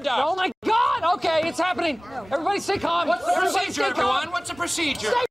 Oh my God! Okay, it's happening. Everybody stay calm. What's the Everybody procedure, stay calm. everyone? What's the procedure? Stay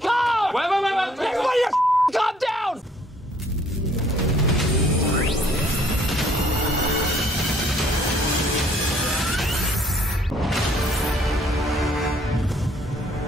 calm. Wait, wait, wait, wait. Everybody calm down.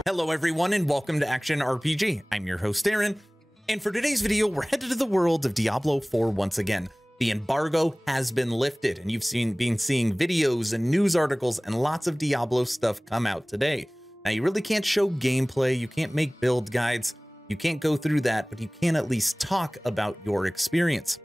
Hello everyone and welcome to Action RPG. I'm your host Aaron, and for today's video we're headed to the world of Diablo 4 once again. The embargo has been lifted and you've seen been seeing videos and news articles and lots of Diablo stuff come out today. Now you really can't show gameplay, you can't make build guides, you can't go through that, but you can at least talk about your experience.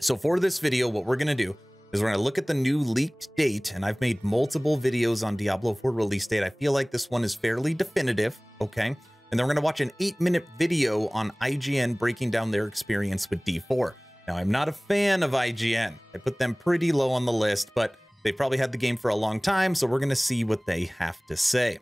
So for this video, what we're gonna do is we're gonna look at the new leaked date, and I've made multiple videos on Diablo 4 release date. I feel like this one is fairly definitive, okay? And then we're gonna watch an eight minute video on IGN breaking down their experience with D4. Now, I'm not a fan of IGN. I put them pretty low on the list, but they probably had the game for a long time, so we're gonna see what they have to say.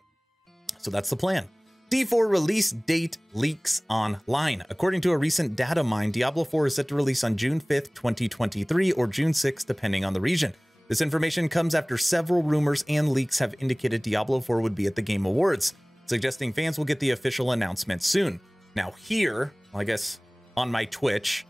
So that's the plan. D4 release date leaks online. According to a recent data mine, Diablo 4 is set to release on June 5th, 2023 or June 6th, depending on the region. This information comes after several rumors and leaks have indicated Diablo 4 would be at the Game Awards, suggesting fans will get the official announcement soon. Now here, I guess on my Twitch,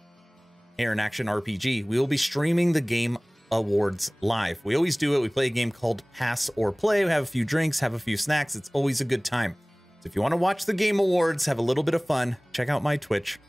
Aaron Action RPG, we will be streaming the Game Awards live. We always do it. We play a game called Pass or Play. We have a few drinks, have a few snacks. It's always a good time. So if you want to watch the Game Awards, have a little bit of fun, check out my Twitch.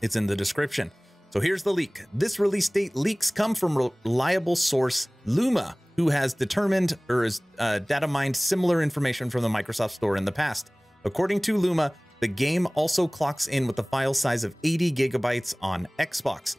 It's in the description. So here's the leak. This release date leaks come from reliable source Luma, who has determined or has uh, data mined similar information from the Microsoft Store in the past. According to Luma, the game also clocks in with a file size of 80 gigabytes on Xbox.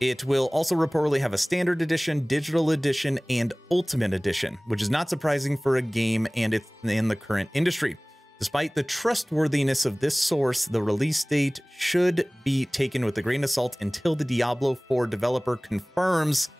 It will also reportedly have a standard edition, digital edition, and ultimate edition, which is not surprising for a game and it's in the current industry. Despite the trustworthiness of this source, the release date should be taken with a grain of salt until the Diablo 4 developer confirms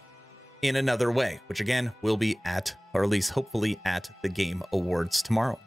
in another way, which again will be at, or at least hopefully at the Game Awards tomorrow.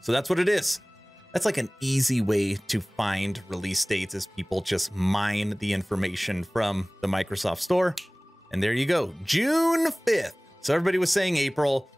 So that's what it is. That's like an easy way to find release dates is people just mine the information from the Microsoft Store. And there you go, June 5th. So everybody was saying April,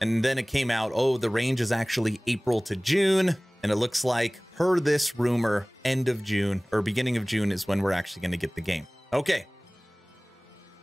and then it came out, oh, the range is actually April to June. And it looks like, per this rumor, end of June or beginning of June is when we're actually going to get the game. Okay.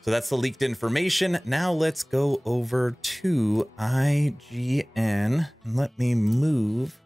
So that's the leaked information. Now let's go over to IGN. And let me move.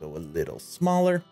Go a little smaller.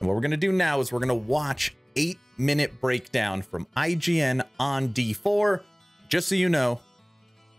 And what we're going to do now is we're going to watch eight minute breakdown from IGN on D4. Just so you know,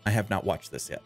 I have not watched this yet.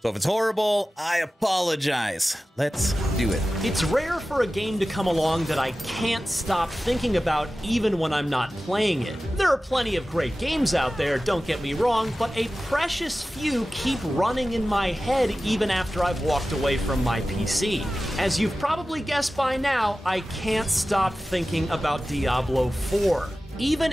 So if it's horrible, I apologize. Let's do it. It's rare for a game to come along that I can't stop thinking about even when I'm not playing it. There are plenty of great games out there, don't get me wrong, but a precious few keep running in my head even after I've walked away from my PC. As you've probably guessed by now, I can't stop thinking about Diablo 4. Even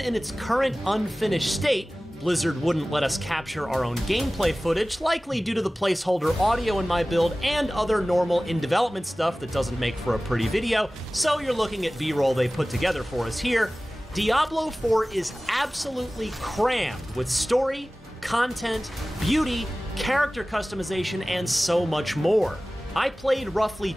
in its current unfinished state, Blizzard wouldn't let us capture our own gameplay footage, likely due to the placeholder audio in my build and other normal in development stuff that doesn't make for a pretty video, so you're looking at B-roll they put together for us here. Diablo 4 is absolutely crammed with story, content, beauty, character customization, and so much more. I played roughly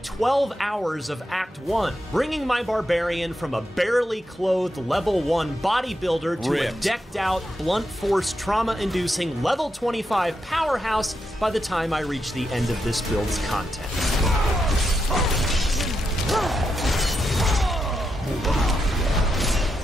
12 hours of Act 1, bringing my barbarian from a barely clothed level 1 bodybuilder to Ripped. a decked out, blunt force, trauma inducing level 25 powerhouse by the time I reach the end of this build's content.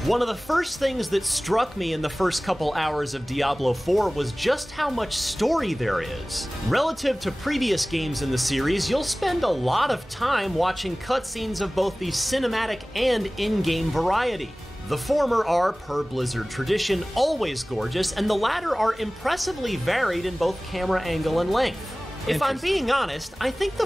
One of the first things that struck me in the first couple hours of Diablo 4 was just how much story there is. Relative to previous games in the series, you'll spend a lot of time watching cutscenes of both the cinematic and in-game variety. The former are, per Blizzard tradition, always gorgeous, and the latter are impressively varied in both camera angle and length. If I'm being honest, I think the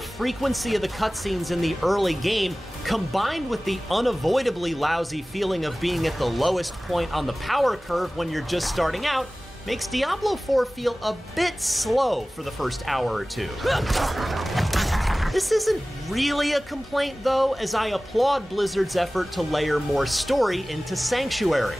frequency of the cutscenes in the early game, combined with the unavoidably lousy feeling of being at the lowest point on the power curve when you're just starting out, makes Diablo 4 feel a bit slow for the first hour or two. This isn't really a complaint though, as I applaud Blizzard's effort to layer more story into Sanctuary.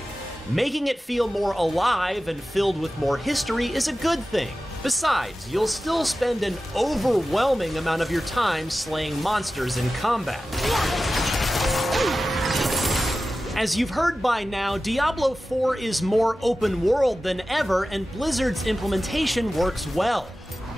Making it feel more alive and filled with more history is a good thing. Besides, you'll still spend an overwhelming amount of your time slaying monsters in combat. As you've heard by now, Diablo 4 is more open world than ever, and Blizzard's implementation works well.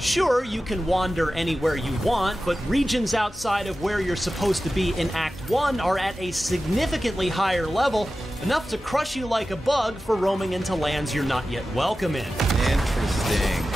Sure, you can wander anywhere you want, but regions outside of where you're supposed to be in Act 1 are at a significantly higher level, enough to crush you like a bug for roaming into lands you're not yet welcome in. Interesting.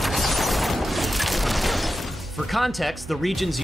For context, the regions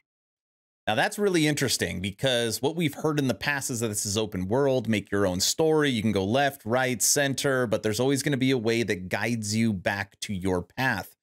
Now that's really interesting because what we've heard in the past is that this is open world, make your own story. You can go left, right, center, but there's always going to be a way that guides you back to your path.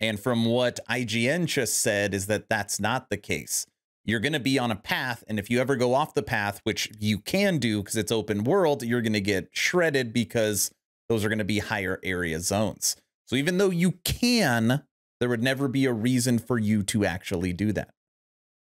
And from what IGN just said is that that's not the case. You're going to be on a path, and if you ever go off the path, which you can do because it's open world, you're going to get shredded because those are going to be higher area zones. So even though you can, there would never be a reason for you to actually do that.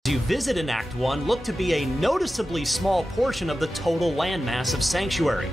you visit in Act 1 look to be a noticeably small portion of the total landmass of Sanctuary.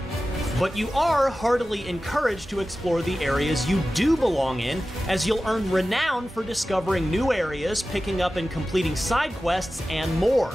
But you are heartily encouraged to explore the areas you do belong in, as you'll earn renown for discovering new areas, picking up and completing side quests, and more.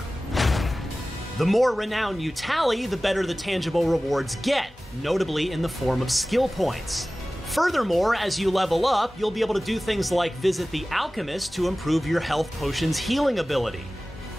The more renown you tally, the better the tangible rewards get, notably in the form of skill points. Furthermore, as you level up, you'll be able to do things like visit the Alchemist to improve your health potion's healing ability.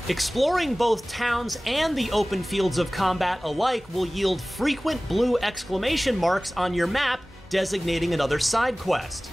Exploring both towns and the open fields of combat alike will yield frequent blue exclamation marks on your map designating another side quest.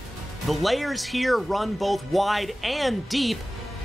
The layers here run both wide and deep,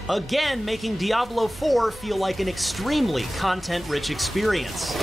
again making Diablo 4 feel like an extremely content rich experience.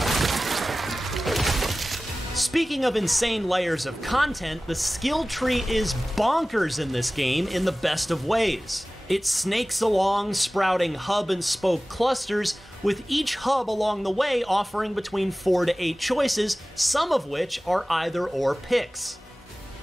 Speaking of insane layers of content, the skill tree is bonkers in this game in the best of ways. It snakes along, sprouting hub and spoke clusters, with each hub along the way offering between 4 to 8 choices, some of which are either or picks.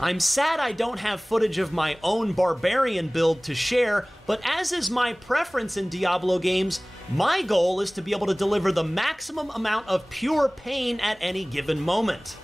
I'm sad I don't have footage of my own barbarian build to share, but as is my preference in Diablo games, my goal is to be able to deliver the maximum amount of pure pain at any given moment.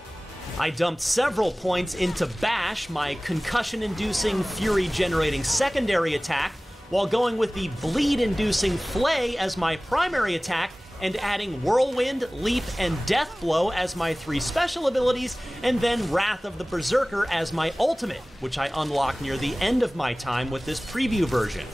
I dumped several points into Bash, my concussion inducing, fury generating secondary attack, while going with the bleed inducing Flay as my primary attack and adding Whirlwind, Leap, and Death Blow as my three special abilities, and then Wrath of the Berserker as my ultimate, which I unlock near the end of my time with this preview version.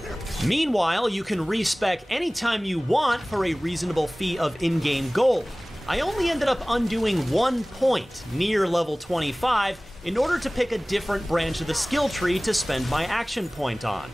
Meanwhile, you can respec anytime you want for a reasonable fee of in game gold. I only ended up undoing one point near level 25 in order to pick a different branch of the skill tree to spend my action point on.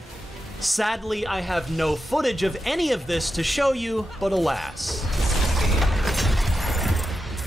Sadly, I have no footage of any of this to show you, but alas.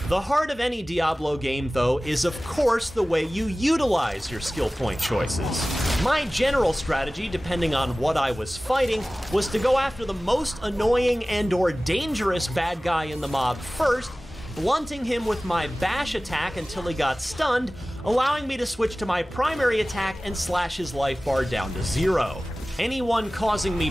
The heart of any Diablo game, though, is of course the way you utilize your skill point choices. My general strategy, depending on what I was fighting, was to go after the most annoying and or dangerous bad guy in the mob first, blunting him with my bash attack until he got stunned, allowing me to switch to my primary attack and slash his life bar down to zero. Anyone causing me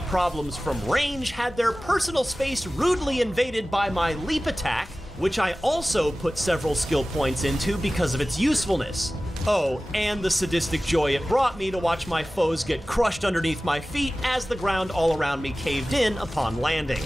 problems from range had their personal space rudely invaded by my leap attack, which I also put several skill points into because of its usefulness. Oh, and the sadistic joy it brought me to watch my foes get crushed underneath my feet as the ground all around me caved in upon landing.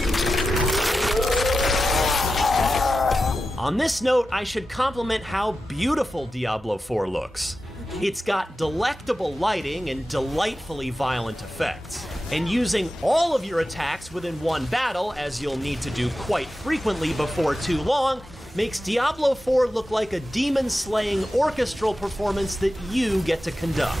On this note, I should compliment how beautiful Diablo 4 looks. It's got delectable lighting and delightfully violent effects. And using all of your attacks within one battle, as you'll need to do quite frequently before too long, makes Diablo 4 look like a demon slaying orchestral performance that you get to conduct.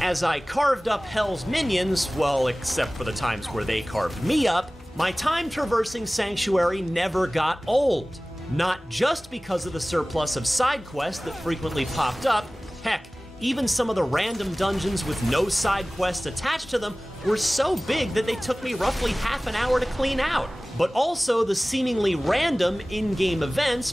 As I carved up Hell's minions, well, except for the times where they carved me up, my time traversing Sanctuary never got old. Not just because of the surplus of side quests that frequently popped up, heck, even some of the random dungeons with no side quests attached to them were so big that they took me roughly half an hour to clean out. But also the seemingly random in game events,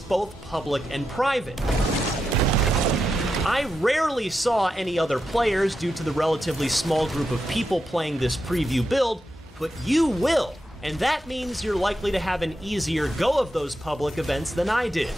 both public and private. I rarely saw any other players due to the relatively small group of people playing this preview build, but you will and that means you're likely to have an easier go of those public events than I did.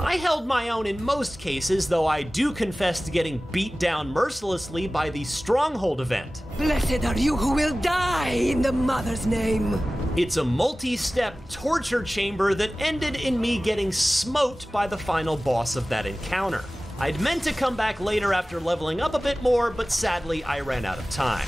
I held my own in most cases, though I do confess to getting beat down mercilessly by the Stronghold event. Blessed are you who will die in the Mother's name. It's a multi step torture chamber that ended in me getting smote by the final boss of that encounter. I'd meant to come back later after leveling up a bit more, but sadly I ran out of time.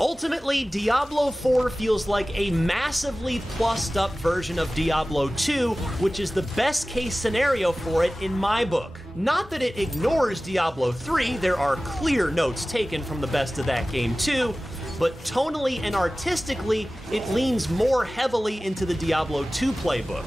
Ultimately, Diablo 4 feels like a massively plussed up version of Diablo 2, which is the best case scenario for it in my book. Not that it ignores Diablo 3, there are clear notes taken from the best of that game too, but tonally and artistically, it leans more heavily into the Diablo 2 playbook.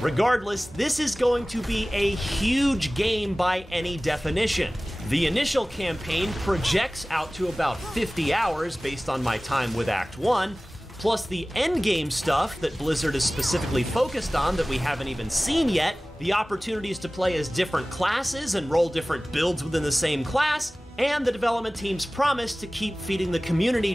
Regardless, this is going to be a huge game by any definition. The initial campaign projects out to about 50 hours based on my time with Act 1, plus the endgame stuff that Blizzard is specifically focused on that we haven't even seen yet, the opportunities to play as different classes and roll different builds within the same class, and the development team's promise to keep feeding the community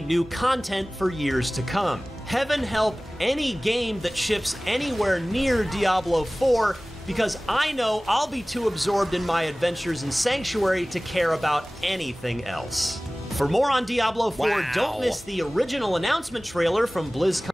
new content for years to come. Heaven help any game that ships anywhere near Diablo 4 because I know I'll be too absorbed in my adventures in Sanctuary to care about anything else. For more on Diablo 4, Wow. don't miss the original announcement trailer from BlizzCon.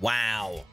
Wow.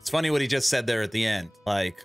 It's funny what he just said there at the end. Like,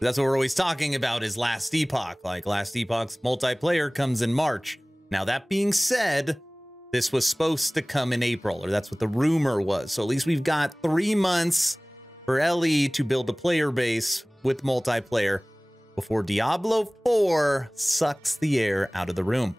that's what we're always talking about is Last Epoch. Like, Last Epoch's multiplayer comes in March. Now, that being said, this was supposed to come in April, or that's what the rumor was. So at least we've got three months for LE to build a player base with multiplayer before Diablo 4 sucks the air out of the room.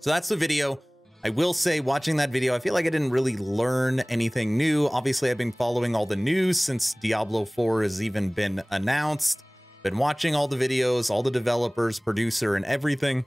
So that's the video. I will say, watching that video, I feel like I didn't really learn anything new. Obviously, I've been following all the news since Diablo 4 has even been announced. Been watching all the videos, all the developers, producer, and everything.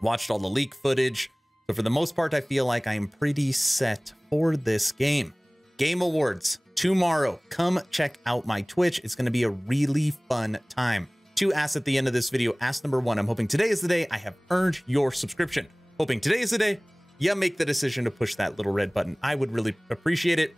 Watched all the leak footage. So for the most part, I feel like I am pretty set for this game. Game Awards tomorrow. Come check out my Twitch. It's going to be a really fun time. Two asks at the end of this video. Ask number one. I'm hoping today is the day I have earned your subscription. Hoping today is the day you make the decision to push that little red button. I would really appreciate it.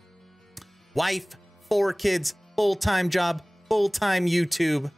Wife, four kids, full-time job, full-time YouTube.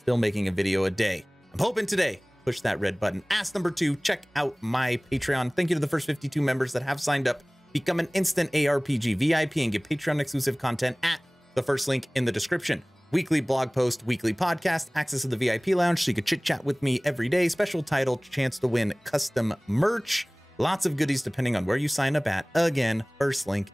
Still making a video a day. I'm hoping today push that red button. Ask number two, check out my Patreon. Thank you to the first 52 members that have signed up. Become an instant ARPG VIP and get Patreon exclusive content at the first link in the description. Weekly blog post, weekly podcast, access to the VIP lounge so you can chit chat with me every day. Special title, chance to win custom merch. Lots of goodies depending on where you sign up at. Again, first link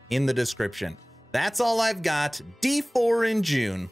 in the description. That's all I've got. D4 in June.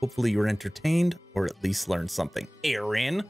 Hopefully you were entertained or at least learned something. Aaron,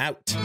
out.